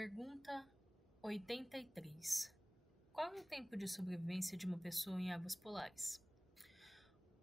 Pergunta 83. Qual é o tempo de sobrevivência de uma pessoa em águas polares?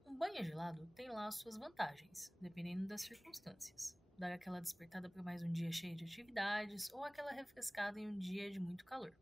Um banho gelado tem lá suas vantagens, dependendo das circunstâncias. Dar aquela despertada para mais um dia cheio de atividades ou aquela refrescada em um dia de muito calor.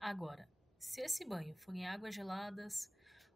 Agora, se esse banho for em águas geladas,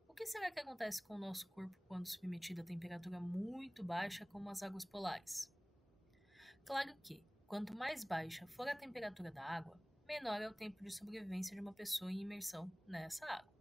o que será que acontece com o nosso corpo quando submetido a temperatura muito baixa como as águas polares? Claro que, quanto mais baixa for a temperatura da água, menor é o tempo de sobrevivência de uma pessoa em imersão nessa água.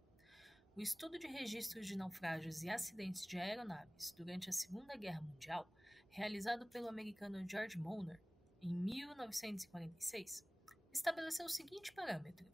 O estudo de registros de naufrágios e acidentes de aeronaves durante a Segunda Guerra Mundial, realizado pelo americano George Mauner em 1946, estabeleceu o seguinte parâmetro: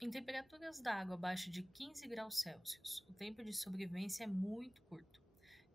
em temperaturas da água abaixo de 15 graus Celsius, o tempo de sobrevivência é muito curto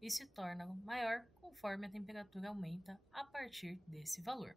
e se torna maior conforme a temperatura aumenta a partir desse valor.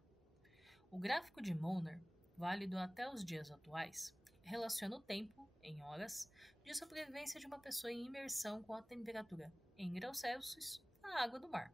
O gráfico de Mauner, válido até os dias atuais, relaciona o tempo, em horas, de sobrevivência de uma pessoa em imersão com a temperatura em graus Celsius na água do mar.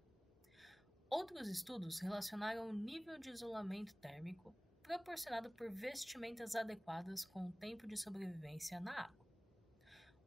Outros estudos relacionaram o nível de isolamento térmico proporcionado por vestimentas adequadas com o tempo de sobrevivência na água.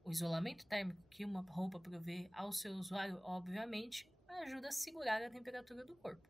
O isolamento térmico que uma roupa provê ao seu usuário, obviamente, ajuda a segurar a temperatura do corpo,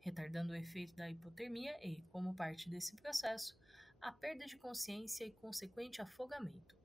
retardando o efeito da hipotermia e, como parte desse processo, a perda de consciência e consequente afogamento.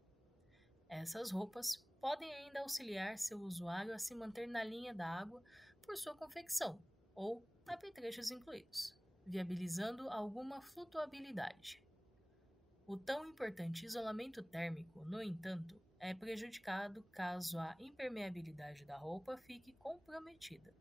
Essas roupas podem ainda auxiliar seu usuário a se manter na linha da água por sua confecção ou apetrechos incluídos, viabilizando alguma flutuabilidade. O tão importante isolamento térmico, no entanto, é prejudicado caso a impermeabilidade da roupa fique comprometida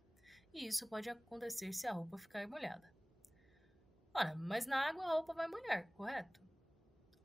e isso pode acontecer se a roupa ficar molhada. Ora, mas na água a roupa vai molhar, correto?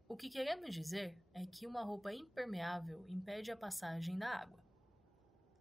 O que queremos dizer é que uma roupa impermeável impede a passagem da água.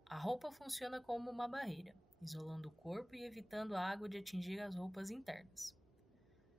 A roupa funciona como uma barreira, isolando o corpo e evitando a água de atingir as roupas internas.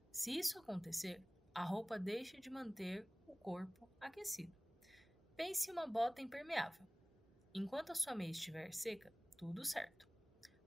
Se isso acontecer, a roupa deixa de manter o corpo aquecido. Pense uma bota impermeável. Enquanto a sua meia estiver seca, tudo certo.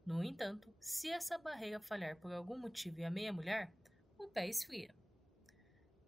No entanto, se essa barreira falhar por algum motivo e a meia molhar, o pé esfria.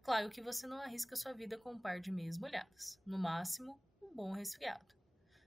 Claro que você não arrisca sua vida com um par de meias molhadas, no máximo, um bom resfriado.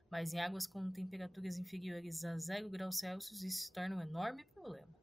Mas em águas com temperaturas inferiores a 0 graus Celsius, isso se torna um enorme problema.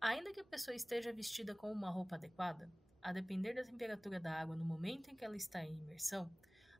Ainda que a pessoa esteja vestida com uma roupa adequada, a depender da temperatura da água no momento em que ela está em imersão,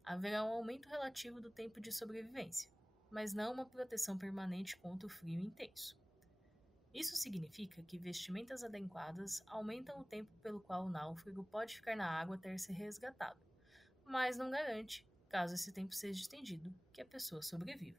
haverá um aumento relativo do tempo de sobrevivência, mas não uma proteção permanente contra o frio intenso. Isso significa que vestimentas adequadas aumentam o tempo pelo qual o náufrago pode ficar na água até ser resgatado, mas não garante, caso esse tempo seja estendido, que a pessoa sobreviva.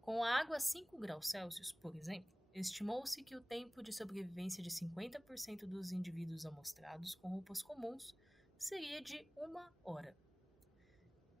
Com a água a 5 graus Celsius, por exemplo, estimou-se que o tempo de sobrevivência de 50% dos indivíduos amostrados com roupas comuns seria de uma hora.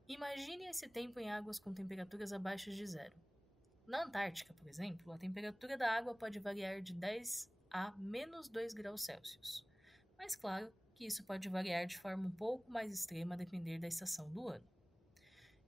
Imagine esse tempo em águas com temperaturas abaixo de zero. Na Antártica, por exemplo, a temperatura da água pode variar de 10 a menos 2 graus Celsius. Mas claro que isso pode variar de forma um pouco mais extrema a depender da estação do ano.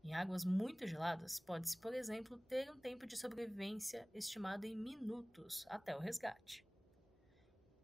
Em águas muito geladas, pode-se, por exemplo, ter um tempo de sobrevivência estimado em minutos até o resgate.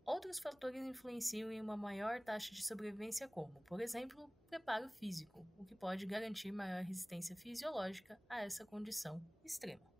Outros fatores influenciam em uma maior taxa de sobrevivência, como, por exemplo, preparo físico, o que pode garantir maior resistência fisiológica a essa condição extrema.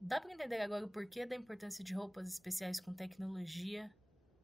Dá para entender agora o porquê da importância de roupas especiais com tecnologia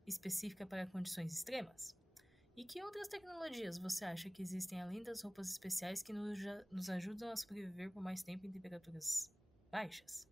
específica para condições extremas? E que outras tecnologias você acha que existem além das roupas especiais que nos, nos ajudam a sobreviver por mais tempo em temperaturas baixas?